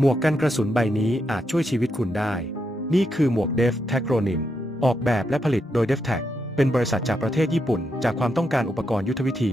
หมวกกันกระสุนใบนี้อาจช่วยชีวิตคุณได้ นี่คือหมวกเดฟแท c โ r รนิมออกแบบและผลิตโดย d e f t e c h เป็นบริษัทจากประเทศญี่ปุ่น จากความต้องการอุปกรณ์ยุทธวิธี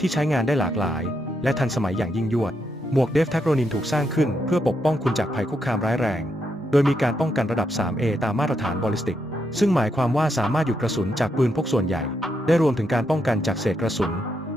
ที่ใช้งานได้หลากหลาย และทันสมัยอย่างยิ่งยวด หมวกเดฟแท c โ r รนิมถูกสร้างขึ้นเพื่อปกป้องคุณจากภัยคุกคามร้ายแรง โดยมีการป้องกันระดับ 3A ตามมาตรฐานบอลิสติก ซึ่งหมายความว่าสามารถหยุดกระสุนจากปืนพกส่วนใหญ่ ได้รวมถึงการป้องกันจากเศษกระสุน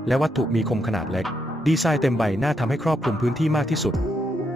และวัตถุมีคมขนาดเล็ก ดีไซน์เต็มใบหน้าทำให้ครอบคลุมพื้นที่มากที่สุด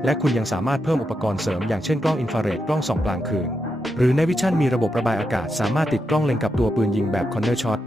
และคุณยังสามารถเพิ่มอุปกรณ์เสริมอย่างเช่นกล้องอินฟราเรดกล้องส่องกลางคืน หรือในวิชั่นมีระบบระบายอากาศ สามารถติดกล้องเล็งกับตัวปืนยิงแบบคอนเนอร์ช็อต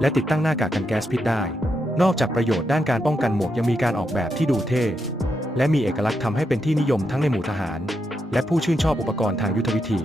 และติดตั้งหน้ากากกันแก๊สพิษได้ นอกจากประโยชน์ด้านการป้องกันหมวกยังมีการออกแบบที่ดูเท่ และมีเอกลักษณ์ทำให้เป็นที่นิยมทั้งในหมู่ทหาร และผู้ชื่นชอบอุปกรณ์ทางยุทธวิธี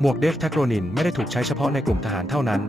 หมวกเดฟแทโครนินไม่ได้ถูกใช้เฉพาะในกลุ่มทหารเท่านั้น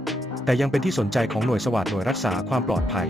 แต่ยังเป็นที่สนใจของหน่วยสวัสดหน่วยรักษาความปลอดภัย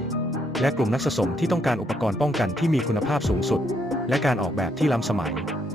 และกลุ่มนักสะสมที่ต้องการอุปกรณ์ป้องกันที่มีคุณภาพสูงสุด และการออกแบบที่ล้ำสมัย